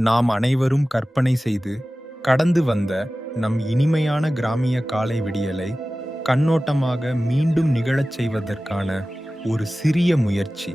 நாம் அனைவரும் கற்பனை செய்து கடந்து வந்த நம் இனிமையான கிராமிய காலை விடியலை கண்ணோட்டமாக மீண்டும் நிகழச் செய்வதற்கான ஒரு சிறிய முயற்சி.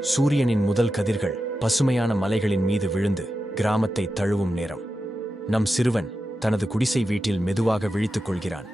சூரியனின் முதல் கதிர்கள் பசுமையான மலைகளின் மீது விழுந்து கிராமத்தை தழுவும் நேரம். நம் சிறுவன் தனது குடிசை வீட்டில் மெதுவாக விழித்துக் கொள்கிறான்.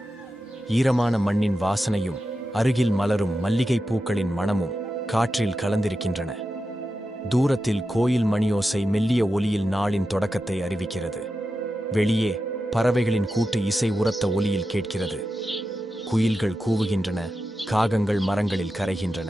ஈரமான மண்ணின் வாசனையும் அருகில் மலரும் மல்லிகை பூக்களின் மணமும் காற்றில் கலந்திருக்கின்றன. தூரத்தில் கோயில் மணியோசை மெல்லிய ஒலியில் நாளின் தொடக்கத்தை அறிவிக்கிறது. வெளியே பறவைகளின் கூட்டு இசை உரத்த ஒலியில் கேட்கிறது. குயில்கள் கூவுகின்றன காகங்கள் மரங்களில் கரைகின்றன.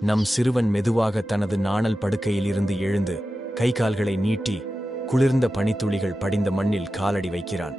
நம் சிறுவன் மெதுவாக தனது நாணல் படுக்கையில் இருந்து எழுந்து கை கால்களை நீட்டி குளிர்ந்த பனித்துளிகள் படிந்த மண்ணில் காலடி வைக்கிறான்.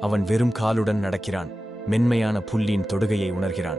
அவன் வெறும் காலுடன் நடக்கிறான் மென்மையான புல்லின் தொடுகையை உணர்கிறான்.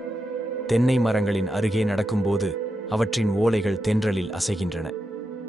தென்னை மரங்களின் அருகே நடக்கும்போது அவற்றின் ஓலைகள் தென்றலில் அசைகின்றன.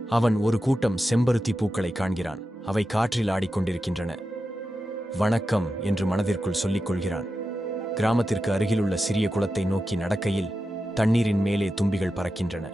அவன் ஒரு கூட்டம் செம்பருத்தி பூக்களை காண்கிறான். அவை காற்றில் ஆடிக்கொண்டிருக்கின்றன. வணக்கம் என்று மனதிற்குள் சொல்லிக் கொள்கிறான். கிராமத்திற்கு அருகிலுள்ள சிறிய குளத்தை நோக்கி நடக்கையில் தண்ணீரின் மேலே தும்பிகள் பறக்கின்றன.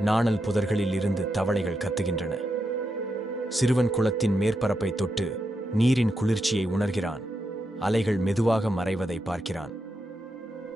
நாணல் புதர்களில் இருந்து தவளைகள் கத்துகின்றன. சிறுவன் குளத்தின் மேற்பரப்பை தொட்டு நீரின் குளிர்ச்சியை உணர்கிறான். அலைகள் மெதுவாக மறைவதை பார்க்கிறான்.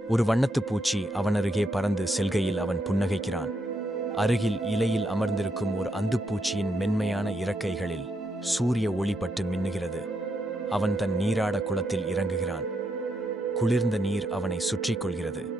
ஒரு வண்ணத்துப் பூச்சி அவனருகே பறந்து செல்கையில் அவன் புன்னகைக்கிறான். அருகில் இலையில் அமர்ந்திருக்கும் ஒரு அந்துப்பூச்சியின் மென்மையான இறக்கைகளில் சூரிய ஒளிப்பட்டு மின்னுகிறது. அவன் தன் நீராட குளத்தில் இறங்குகிறான். குளிர்ந்த நீர் அவனை சுற்றிக் கொள்கிறது.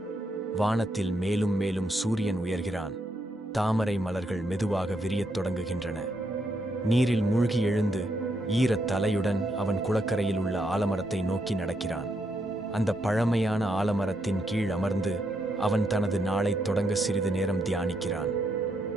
வானத்தில் மேலும் மேலும் சூரியன் உயர்கிறான். தாமரை மலர்கள் மெதுவாக விரியத் தொடங்குகின்றன. நீரில் மூழ்கி எழுந்து ஈரத் தலையுடன் அவன் குளக்கரையில் உள்ள ஆலமரத்தை நோக்கி நடக்கிறான். அந்த பழமையான ஆலமரத்தின் கீழ் அமர்ந்து அவன் தனது நாளைத் தொடங்க சிறிது நேரம் தியானிக்கிறான்.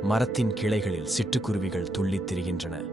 மரத்தின் கிளைகளில் சிட்டுக்குருவிகள் துள்ளித் திரிகின்றன.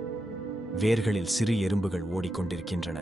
வேர்களில் சிறு எறும்புகள் ஓடிக்கொண்டிருக்கின்றன.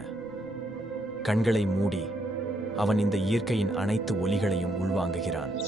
கண்களை மூடி அவன் இந்த இயற்கையின் அனைத்து ஒலிகளையும் உள்வாங்குகிறான்.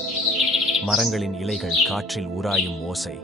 மரங்களின் இலைகள் காற்றில் உராயும் ஓசை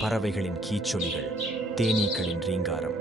பறவைகளின் கீச்சொலிகள் தேனீக்களின் ரீங்காரம்.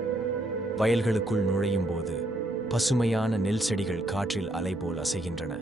வயல்களுக்குள் நுழையும் போது பசுமையான நெல் செடிகள் காற்றில் அலைபோல் அசைகின்றன.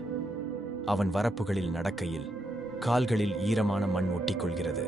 அவன் வரப்புகளில் நடக்கையில் கால்களில் ஈரமான மண் ஒட்டிக்கொள்கிறது.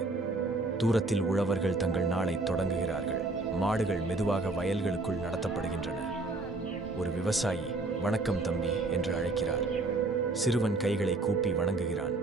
தூரத்தில் உழவர்கள் தங்கள் நாளை தொடங்குகிறார்கள். மாடுகள் மெதுவாக வயல்களுக்குள் நடத்தப்படுகின்றன. ஒரு விவசாயி வணக்கம் தம்பி என்று அழைக்கிறார். சிறுவன் கைகளை கூப்பி வணங்குகிறான்.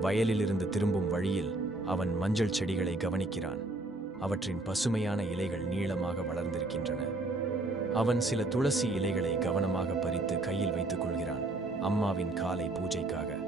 வயலிலிருந்து திரும்பும் வழியில் அவன் மஞ்சள் செடிகளை கவனிக்கிறான். அவற்றின் பசுமையான இலைகள் நீளமாக வளர்ந்திருக்கின்றன. அவன் சில துளசி இலைகளை கவனமாக பறித்து கையில் வைத்துக் கொள்கிறான். அம்மாவின் காலை பூஜைக்காக.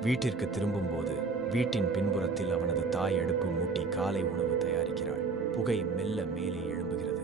வீட்டிற்கு திரும்பும்போது வீட்டின் பின்புறத்தில் அவனது தாய் அடுப்பு மூட்டி காலை உணவு தயாரிக்கிறாள். புகை மெல்ல மேலே எழும்புகிறது.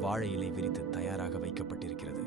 வாழை இலை விரித்து தயாராக வைக்கப்பட்டிருக்கிறது.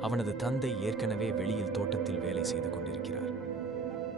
அவனது தந்தை ஏற்கனவே வெளியில் தோட்டத்தில் வேலை செய்து கொண்டிருக்கிறார்.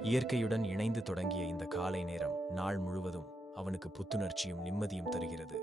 இயற்கையுடன் இணைந்து தொடங்கிய இந்த காலை நேரம் நாள் முழுவதும் அவனுக்கு புத்துணர்ச்சியும் நிம்மதியும் தருகிறது.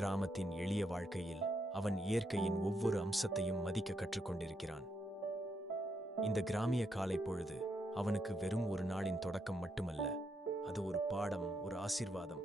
கிராமத்தின் எளிய வாழ்க்கையில் அவன் இயற்கையின் ஒவ்வொரு அம்சத்தையும் மதிக்க கற்றுக்கொண்டிருக்கிறான். இந்த கிராமிய காலை பொழுது அவனுக்கு வெறும் ஒரு நாளின் தொடக்கம் மட்டுமல்ல அது ஒரு பாடம் ஒரு ஆசீர்வாதம்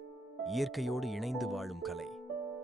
இயற்கையோடு இணைந்து வாழும் கலை.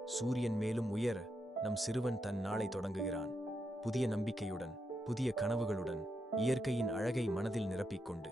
சூரியன் மேலும் உயர நம் சிறுவன் தன் நாளை தொடங்குகிறான். புதிய நம்பிக்கையுடன் புதிய கனவுகளுடன் இயற்கையின் அழகை மனதில் நிரப்பிக் கொண்டு